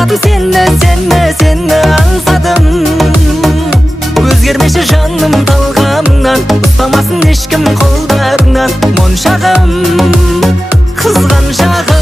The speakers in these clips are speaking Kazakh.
аңсадым сені сені сені аңсадым өзгермеші жаным талғамынан ұстамасын ешкім қолдарынан моншағым қызғаншағым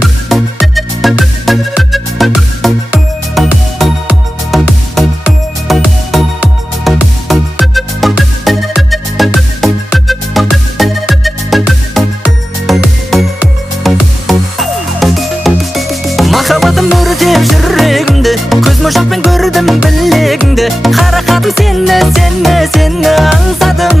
сені сені сені аңсадым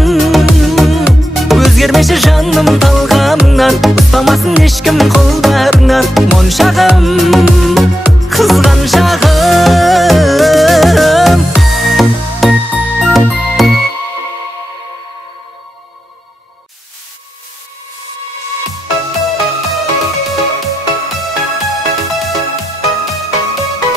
өзгермеші жаным талғамынан ұстамасын ешкім қол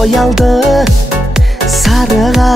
боялды сарыға.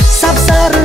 Сапсары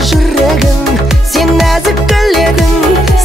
сен нәзік гүл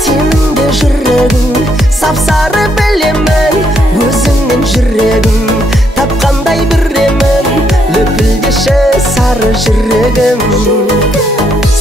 сенің де жүрегің. Сап сары білемін өзіңнен жүрегім тапқандай біремін Лөпілдеші сары жүрегім.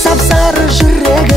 Сапсары жүрегім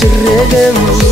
şirredim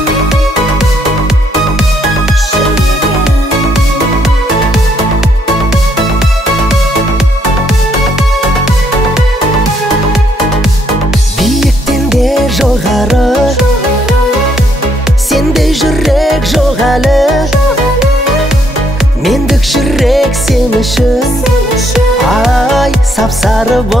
araba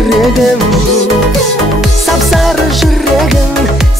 жүрегім. Сап сары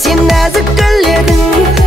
сен нәзік гүледің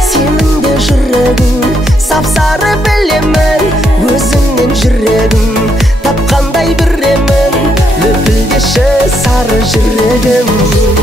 сенің де жүрегің. Сап сары білемін өзіңнен жүрегім тапқандай біремін лүпілдеші сары жүрегім.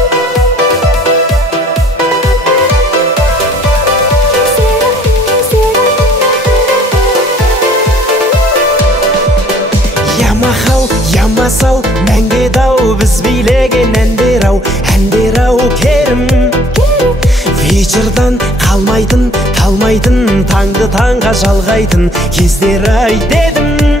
Таңға жалғайтын кездер ай дедім.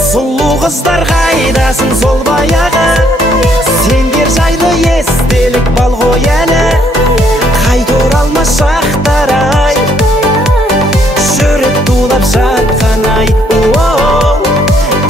Сұлу қыздар қайдасың сол баяғы. Сендер жайлы естелік бал ғой әлі. Қайта оралмас шақтар ай. Жүрек тулап жатқан ай.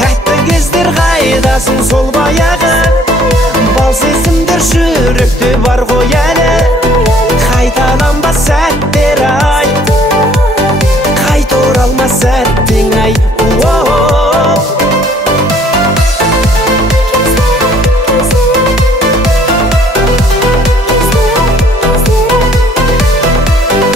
Тәтті кездер қайдасың сол баяғы. Бал сезімдер жүректе бар ғой әлі. Қайталанбас сәттер ай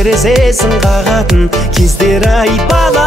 терезесін қағатын кездер ай бала.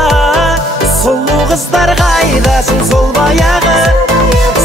Сұлу қыздар қайдасың сол баяғы.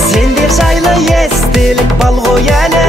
Сендер жайлы естелік бал ғой әлі.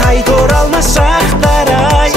Қайта оралмас шақтар ай.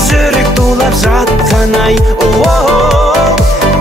Жүрек тулап жатқан ай.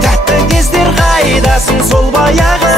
Тәтті кездер қайдасың сол баяғы.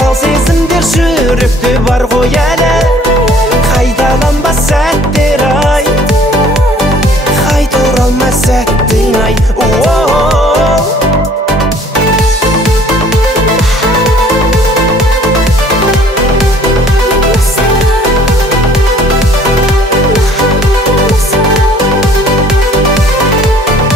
Бал сезімдер жүректе бар ғой әлі.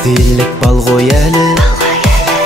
Естелік бал ғой әлі.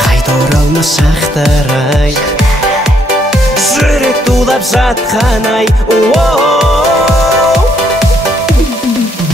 Қайта оралмас шақтар ай жүрек тулап жатқан ай.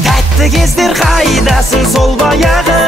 Тәтті кездер қайдасың сол баяғы.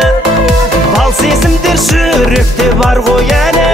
Бал сезімдер жүректе бар ғой әлі.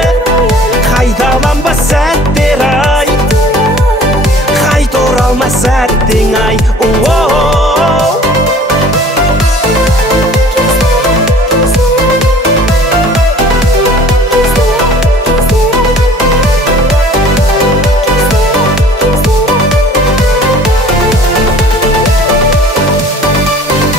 Қайталанбас сәттер ай. Қайта оралмас сәттің ай.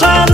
Раушан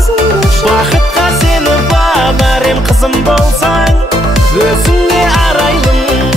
бақытқа сені балар ем қызым болсаң. Өзіңе арайлым.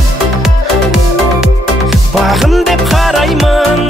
Бағым деп қараймын.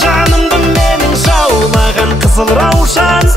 Жанымды менің жаулаған қызыл раушан.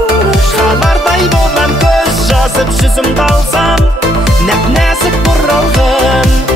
Қалардай болам көз жазып жүзімді алсам. Нәп нәзік бұралған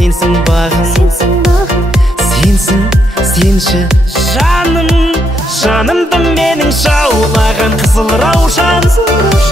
сенсің бағым сенсің бағым сенсің сенші жаным. Жанымды менің жаулаған қызыл раушан.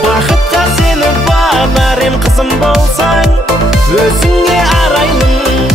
Бақытқа сені бағар ем қызым болсаң өзіңе араймын.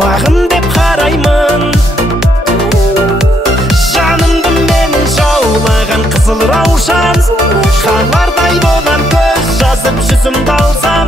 Бағым деп қараймын. Жанымды менің жаулаған қызыл раушан. Қанардай болам көз жазып жүзімді алсам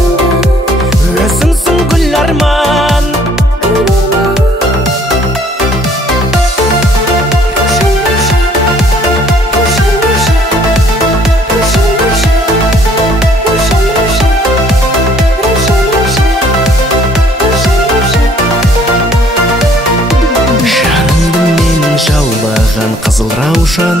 жаушан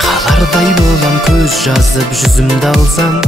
қалардай болам көз жазып жүзімді алсам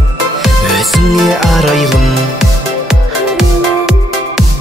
өзіңе арайлым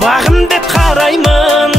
бағым деп қараймын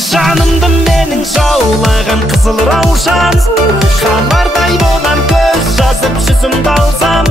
жанымды менің жаулаған қызыл раушан қалардай болам көз жазып жүзімді алсам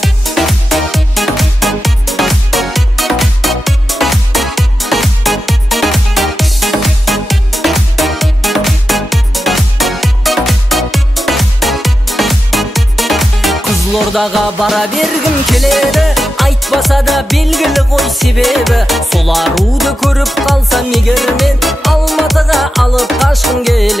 құдаға бара бергім келеді. Айтпаса да белгілі ғой себебі. Сол аруды көріп қалсам егер мен алматыға алып қашқым келеді.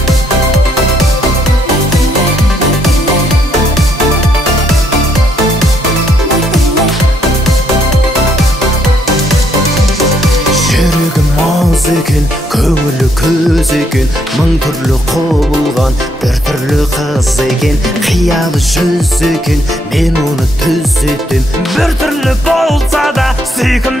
Жүз екен мен оны түзетем бір түрлі болса да сүйкімді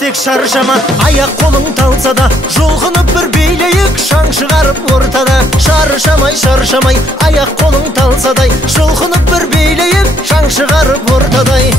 тек шаршама. Аяқ қолың талса да жұлқынып бір билейік шаң шығарып ортада. Шаршамай шаршамай аяқ қолың талсадай жұлқынып бір билейік шаң шығарып ортадай.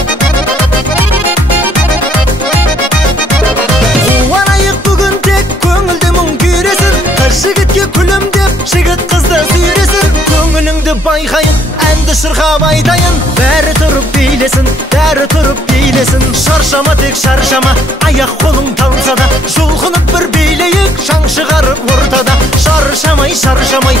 Шырқап айтайын бәрі тұрып билесін бәрі тұрып билесін. Шаршама тек шаршама аяқ қолың талса да. Жұлқынып бір билейік шаң шығарып ортада. Шаршамай шаршамай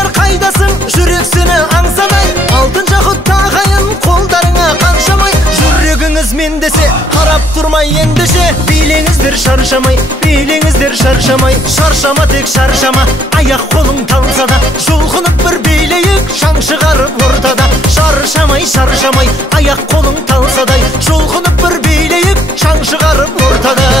шаршамай шаршама тек шаршама. Аяқ қолың талса да жұлқынып бір билейік шаң шығарып ортада. Шаршамай шаршамай аяқ қолың талсадай жұлқынып бір билейік шаң шығарып ортадай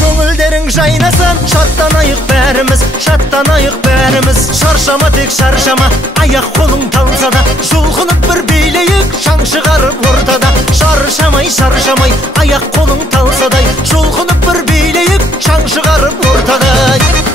көңілдерің жайнасын шаттанайық бәріміз шаттанайық бәріміз. Шаршама тек шаршама аяқ қолың талса да жұлқынып бір билейік шаң шығарып ортада. Шаршамай шаршамай аяқ қолың талсадай жұлқынып бір билейік шаң шығарып ортадай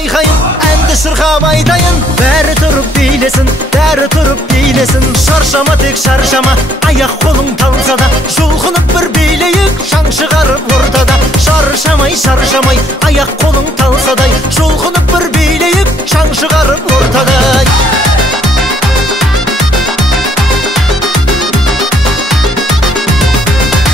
байқайын әнді шырқап айтайын бәрі тұрып билесін бәрі тұрып билесін шаршама тек шаршама аяқ қолың талса да жұлқынып бір билейік шаң шығарып ортада шаршамай шаршамай аяқ қолың талсадай жұлқынып бір билейік шаң шығарып ортадай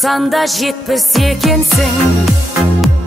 тоқсанда жетпіс екенсің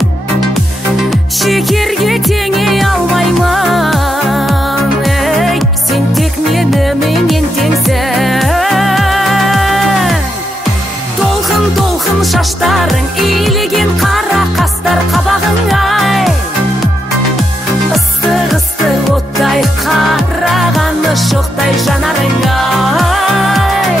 шоқтай жанарың ай.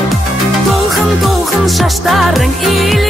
Толқын толқын шаштарың иле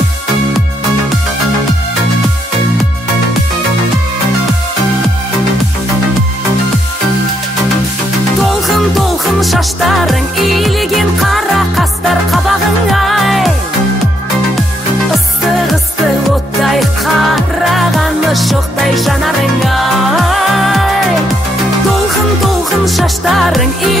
bareng ini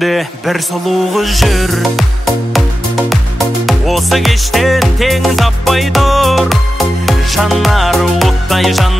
бір сұлу қыз жүр. Осы кештен тең таппай тұр. Жанары оттай жан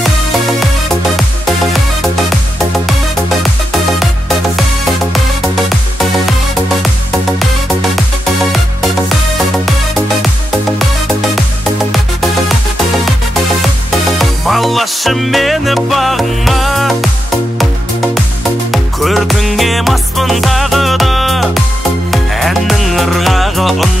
on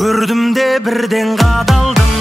көрдім де бірден қадалдым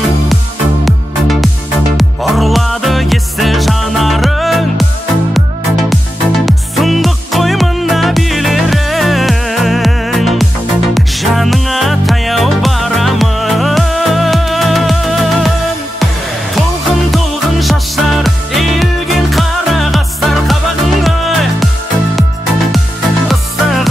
ұрлады есті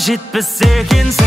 Agite-me, seguindo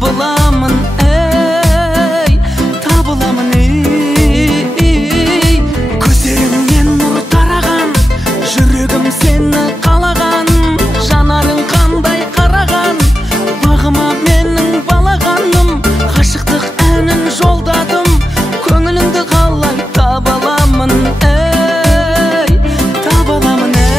abla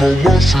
For much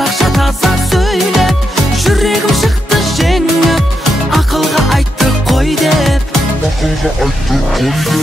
қазақша таза сөйлеп жүрегім шықты жеңіп ақылға айтты қой деп. Ақылға айтты қой деп.